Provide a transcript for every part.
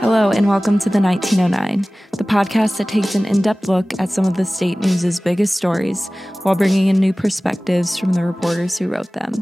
Hello, and welcome to the 1909, the podcast that takes an in depth look at some of the state news's biggest stories while bringing in new perspectives from the reporters who wrote them.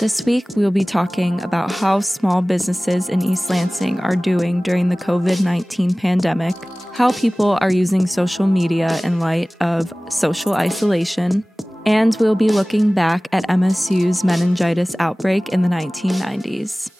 This week, we will be talking about how small businesses in East Lansing are doing during the COVID 19 pandemic, how people are using social media in light of social isolation, and we'll be looking back at MSU's meningitis outbreak in the 1990s.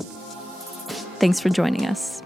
Thanks for joining us.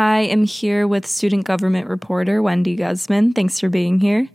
I am here with student government reporter Wendy Guzman. Thanks for being here.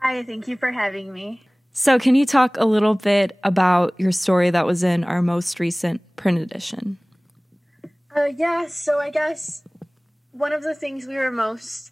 Hi, thank you for having me. So, can you talk a little bit about your story that was in our most recent print edition? Uh, yeah, so I guess one of the things we were most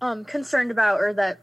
um, concerned about, or that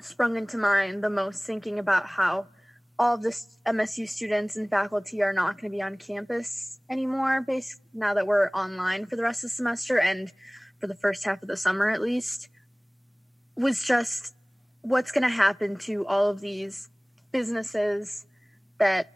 sprung into mind the most, thinking about how all of the MSU students and faculty are not going to be on campus anymore, based now that we're online for the rest of the semester and for the first half of the summer at least, was just what's going to happen to all of these businesses that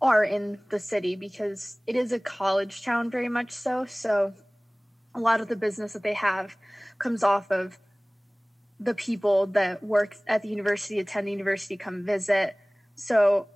are in the city because it is a college town very much so. So a lot of the business that they have comes off of the people that work at the university attend the university come visit so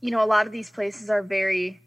you know a lot of these places are very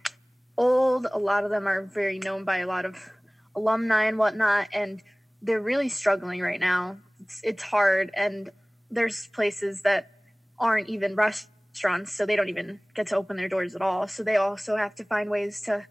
old a lot of them are very known by a lot of alumni and whatnot and they're really struggling right now it's, it's hard and there's places that aren't even restaurants, so they don't even get to open their doors at all. So they also have to find ways to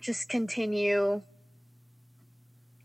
just continue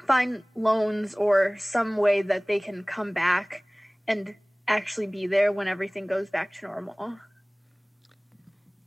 find loans or some way that they can come back and actually be there when everything goes back to normal.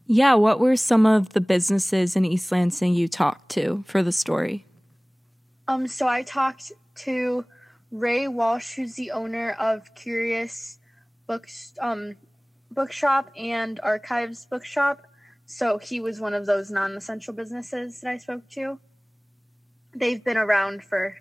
Yeah, what were some of the businesses in East Lansing you talked to for the story? Um, so I talked to Ray Walsh, who's the owner of Curious Books um, Bookshop and Archives Bookshop. So he was one of those non-essential businesses that I spoke to. They've been around for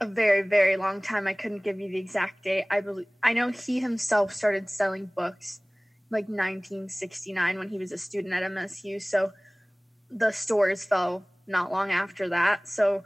a very, very long time. I couldn't give you the exact date. I believe I know he himself started selling books like 1969 when he was a student at MSU. So the stores fell not long after that. So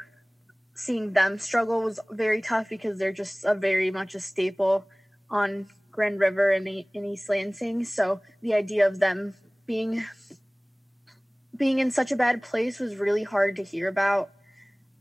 seeing them struggle was very tough because they're just a very much a staple on Grand River and in, East Lansing. So the idea of them being being in such a bad place was really hard to hear about.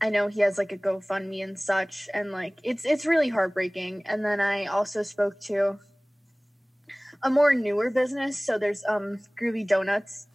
I know he has like a GoFundMe and such, and like it's it's really heartbreaking. And then I also spoke to a more newer business. So there's um Groovy Donuts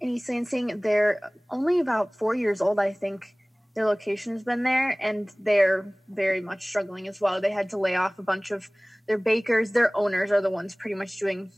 in East Lansing. They're only about four years old, I think their location has been there and they're very much struggling as well. They had to lay off a bunch of their bakers. Their owners are the ones pretty much doing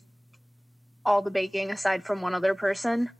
all the baking aside from one other person.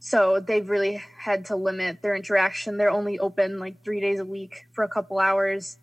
So they've really had to limit their interaction. They're only open like three days a week for a couple hours,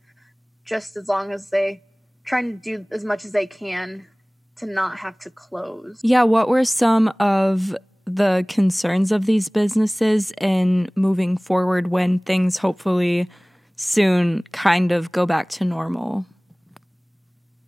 just as long as they trying to do as much as they can to not have to close. Yeah, what were some of the concerns of these businesses in moving forward when things hopefully soon kind of go back to normal?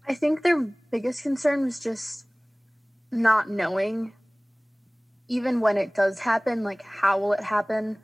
I think their biggest concern was just not knowing, even when it does happen, like how will it happen?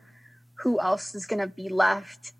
Who else is going to be left?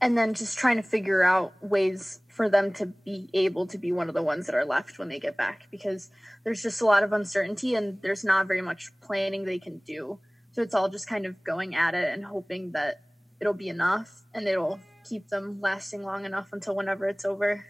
And then just trying to figure out ways for them to be able to be one of the ones that are left when they get back because there's just a lot of uncertainty and there's not very much planning they can do. So it's all just kind of going at it and hoping that it'll be enough and it'll keep them lasting long enough until whenever it's over.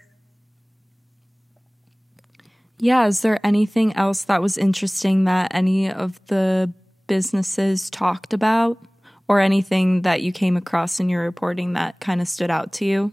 Yeah, is there anything else that was interesting that any of the businesses talked about or anything that you came across in your reporting that kind of stood out to you?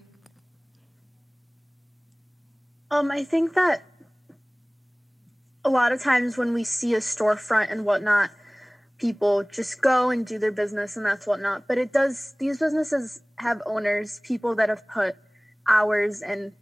Um, I think that a lot of times when we see a storefront and whatnot, people just go and do their business and that's whatnot. But it does, these businesses have owners, people that have put hours and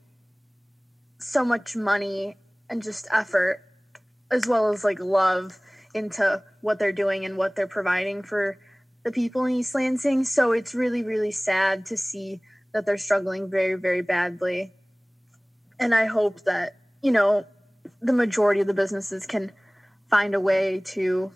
so much money and just effort, as well as like love into what they're doing and what they're providing for the people in East Lansing. So it's really, really sad to see that they're struggling very, very badly and I hope that, you know, the majority of the businesses can find a way to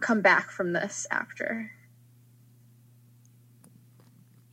come back from this after.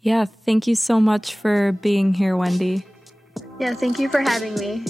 Yeah, thank you so much for being here, Wendy. Yeah, thank you for having me.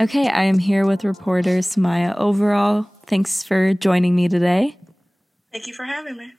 Okay, I am here with reporter SaMya Overall. Thanks for joining me today. Thank you for having me.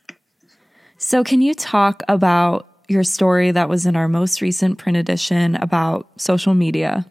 So, can you talk about your story that was in our most recent print edition about social media?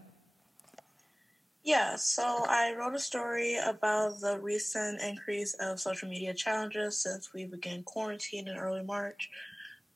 Yeah, so I wrote a story about the recent increase of social media challenges since we began quarantine in early March.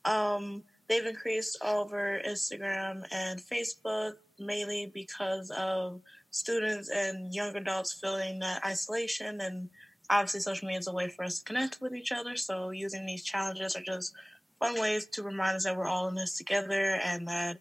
Um, they've increased over Instagram and Facebook mainly because of students and young adults feeling that isolation and obviously social media is a way for us to connect with each other. So using these challenges are just fun ways to remind us that we're all in this together and that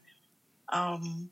um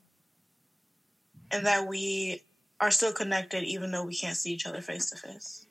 and that we are still connected even though we can't see each other face to face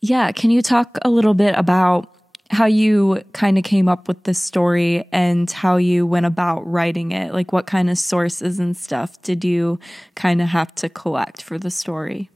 yeah can you talk a little bit about how you kind of came up with the story and how you went about writing it. Like, what kind of sources and stuff did you kind of have to collect for the story?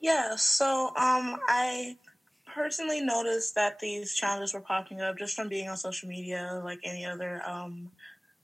Yeah, so um, I personally noticed that these challenges were popping up just from being on social media, like any other um,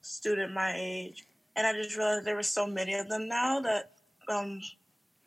student my age. And I just realized there were so many of them now that, um,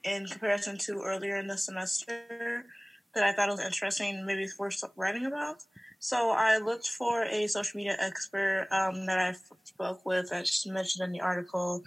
in comparison to earlier in the semester, that I thought was interesting, maybe worth writing about. So I looked for a social media expert um, that I spoke with that she mentioned in the article,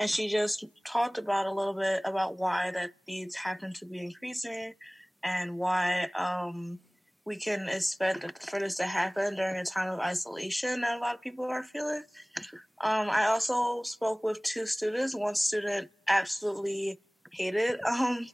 and she just talked about a little bit about why that these happen to be increasing, and why um, we can expect for this to happen during a time of isolation that a lot of people are feeling. Um, I also spoke with two students. One student absolutely hated um,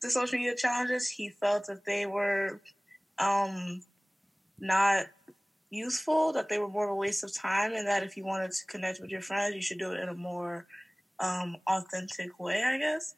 the social media challenges, he felt that they were um, not useful, that they were more of a waste of time, and that if you wanted to connect with your friends, you should do it in a more um, authentic way, I guess.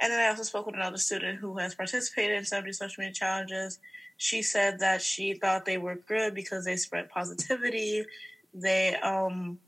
And then I also spoke with another student who has participated in some of these social media challenges. She said that she thought they were good because they spread positivity. They um,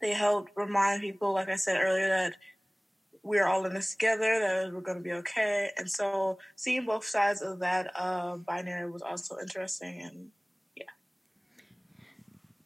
they helped remind people, like I said earlier, that we're all in this together, that we're going to be okay. And so seeing both sides of that uh, binary was also interesting. And yeah.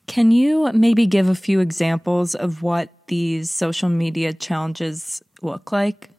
Can you maybe give a few examples of what these social media challenges look like?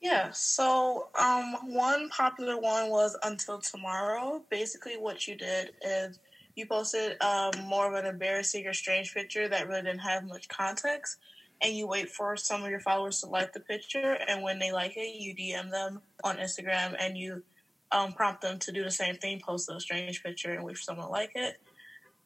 Yeah, so um, one popular one was Until Tomorrow. Basically, what you did is you posted um, more of an embarrassing or strange picture that really didn't have much context and you wait for some of your followers to like the picture and when they like it you dm them on instagram and you um, prompt them to do the same thing post a strange picture and wait for someone to like it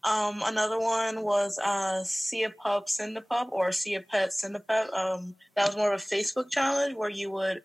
um, another one was uh, see a pup send a pup or see a pet send a pet um, that was more of a facebook challenge where you would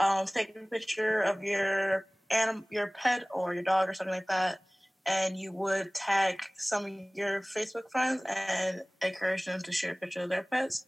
um, take a picture of your anim- your pet or your dog or something like that and you would tag some of your Facebook friends and encourage them to share a picture of their pets.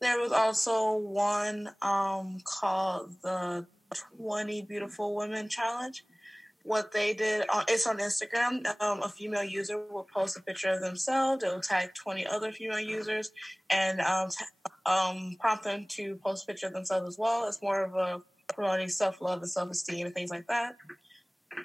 There was also one um, called the 20 Beautiful Women Challenge. What they did, on, it's on Instagram. Um, a female user will post a picture of themselves. They'll tag 20 other female users and um, t- um, prompt them to post a picture of themselves as well. It's more of a promoting self love and self esteem and things like that.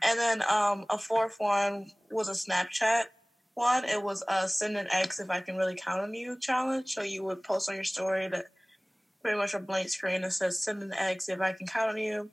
And then um, a fourth one was a Snapchat one, it was a send an X if I can really count on you challenge. So you would post on your story that pretty much a blank screen that says send an X if I can count on you.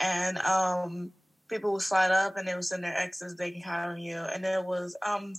And um, people would slide up and they would send their X's they can count on you. And it was um,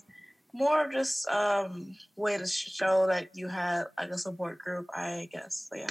more of just um, way to show that you had like a support group, I guess. So yeah.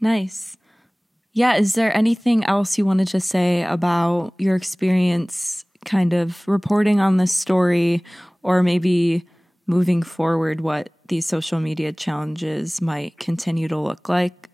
Nice. Yeah, is there anything else you wanted to say about your experience kind of reporting on this story or maybe moving forward what these social media challenges might continue to look like?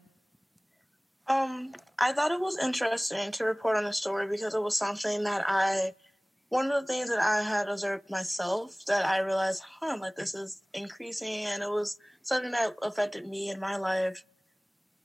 Um, I thought it was interesting to report on the story because it was something that I, one of the things that I had observed myself that I realized, huh, like this is increasing, and it was something that affected me in my life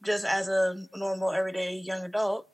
just as a normal, everyday young adult.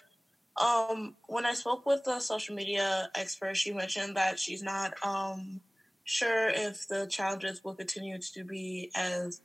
Um, when I spoke with the social media expert, she mentioned that she's not um, sure if the challenges will continue to be as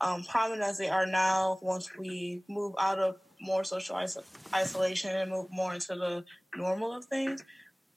um, prominent as they are now once we move out of more social iso- isolation and move more into the normal of things.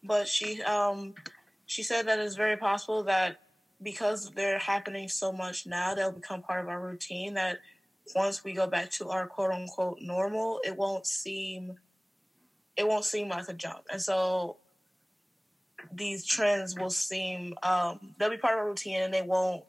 But she um, she said that it's very possible that because they're happening so much now, they'll become part of our routine. That once we go back to our quote unquote normal, it won't seem it won't seem like a jump. And so these trends will seem um, they'll be part of our routine and they won't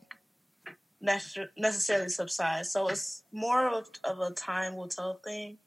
necessarily subside. So it's more of, of a time will tell thing.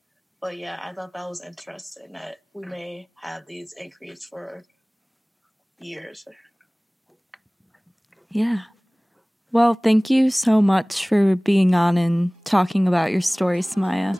But yeah, I thought that was interesting that we may have these increase for years. Yeah. Well, thank you so much for being on and talking about your story, SaMya.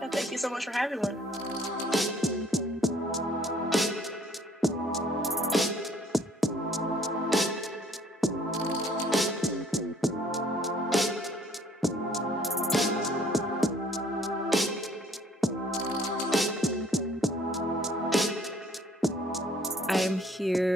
Yeah, thank you so much for having me.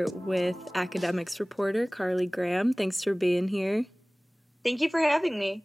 Here with academics reporter Karly Graham. Thanks for being here. Thank you for having me.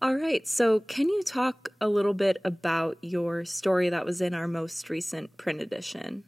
All right, so can you talk a little bit about your story that was in our most recent print edition?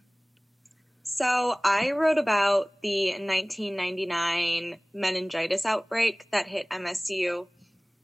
So, I wrote about the 1999 meningitis outbreak that hit MSU.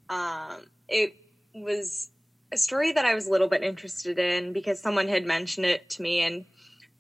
Um, it was a story that I was a little bit interested in because someone had mentioned it to me and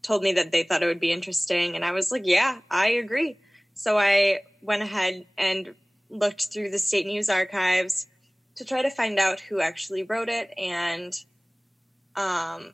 told me that they thought it would be interesting. And I was like, yeah, I agree. So I went ahead and looked through the state news archives to try to find out who actually wrote it and um,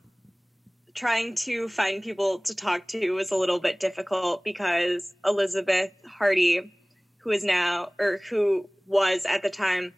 trying to find people to talk to was a little bit difficult because Elizabeth Hardy, who is now, or who was at the time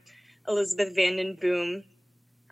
Elizabeth Vanden Boom,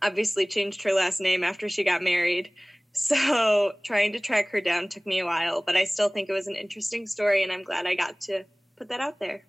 obviously changed her last name after she got married. So trying to track her down took me a while, but I still think it was an interesting story, and I'm glad I got to put that out there.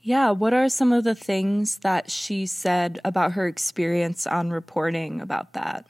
Yeah, what are some of the things that she said about her experience on reporting about that?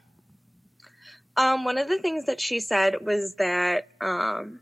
Um, one of the things that she said was that um,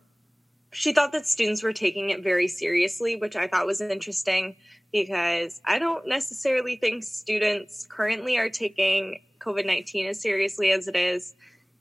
she thought that students were taking it very seriously, which I thought was interesting because I don't necessarily think students currently are taking COVID 19 as seriously as it is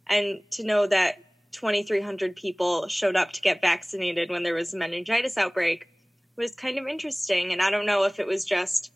and to know that 2,300 people showed up to get vaccinated when there was a meningitis outbreak was kind of interesting. And I don't know if it was just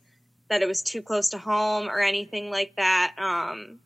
that it was too close to home or anything like that, um,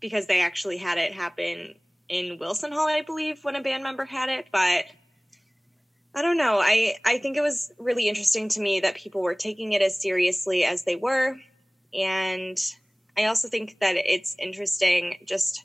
because they actually had it happen in Wilson Hall, I believe, when a band member had it. But I don't know. I, I think it was really interesting to me that people were taking it as seriously as they were. And I also think that it's interesting just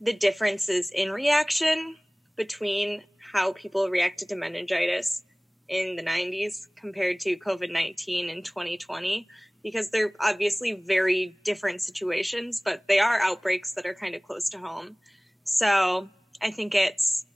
the differences in reaction between how people reacted to meningitis in the 90s compared to COVID 19 in 2020 because they're obviously very different situations, but they are outbreaks that are kind of close to home. So I think it's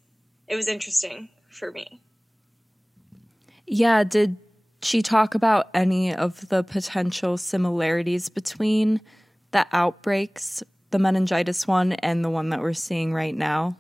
it was interesting for me. Yeah, did she talk about any of the potential similarities between the outbreaks the meningitis one and the one that we're seeing right now?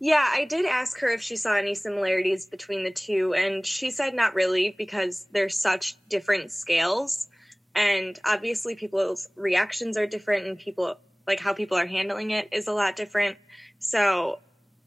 Yeah, I did ask her if she saw any similarities between the two, and she said not really because they're such different scales. And obviously, people's reactions are different, and people like how people are handling it is a lot different. So,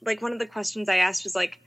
like, one of the questions I asked was like,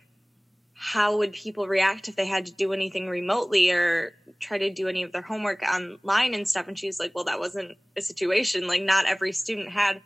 how would people react if they had to do anything remotely or try to do any of their homework online and stuff? And she's like well that wasn't a situation. Like not every student had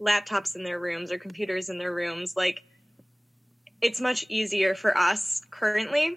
laptops in their rooms or computers in their rooms. Like it's much easier for us currently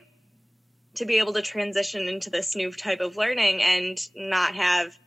to be able to transition into this new type of learning and not have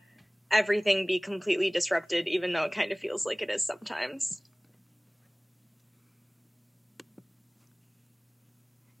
everything be completely disrupted even though it kind of feels like it is sometimes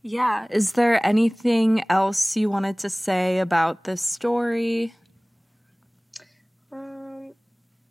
Yeah. Is there anything else you wanted to say about this story? Um,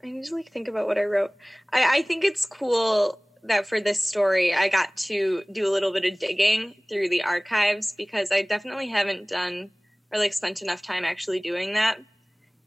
I need to like think about what I wrote. I, I think it's cool that for this story I got to do a little bit of digging through the archives because I definitely haven't done or like spent enough time actually doing that.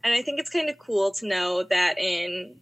And I think it's kind of cool to know that in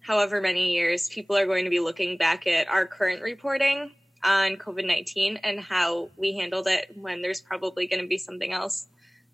however many years, people are going to be looking back at our current reporting on COVID 19 and how we handled it when there's probably going to be something else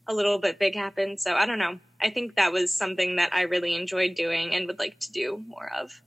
a little bit big happen. So I don't know. I think that was something that I really enjoyed doing and would like to do more of.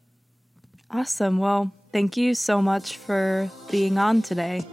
Awesome. Well, thank you so much for being on today.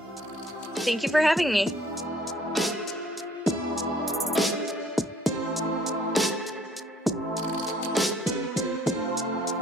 Thank you for having me.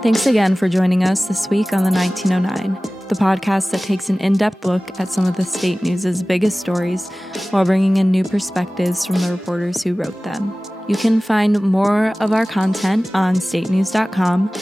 Thanks again for joining us this week on the 1909, the podcast that takes an in depth look at some of the state news's biggest stories while bringing in new perspectives from the reporters who wrote them. You can find more of our content on statenews.com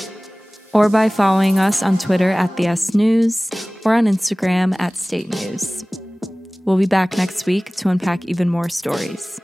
or by following us on Twitter at the S News or on Instagram at State News. We'll be back next week to unpack even more stories.